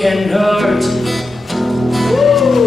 can hurt.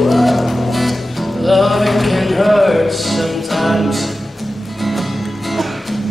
Love Loving can hurt sometimes.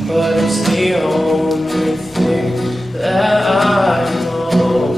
But it's the only thing that I know.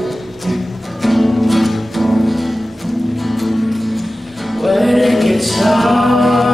Waiting gets hard.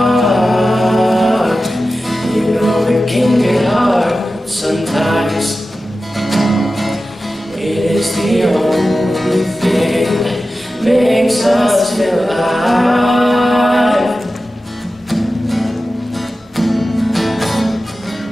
still alive.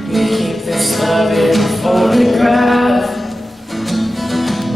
We keep this love in a photograph.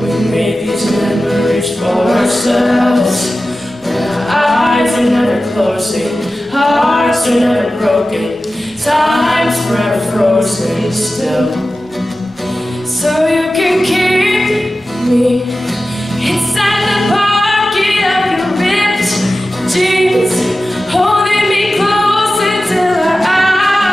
We made these memories for ourselves. Our eyes are never closing, hearts are never broken, time's forever frozen still.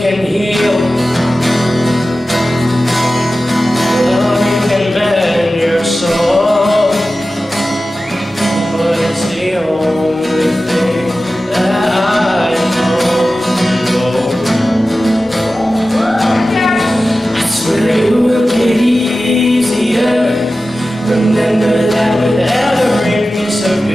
can hear.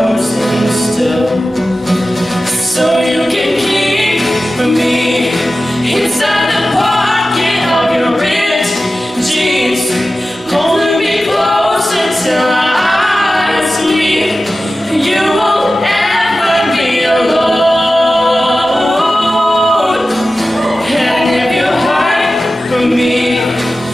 yours is still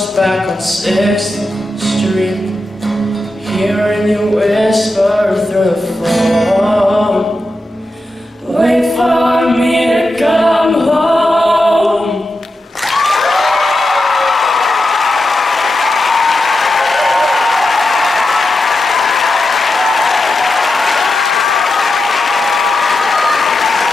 was back on Sixth Street. Hearing you whisper through the phone Wait for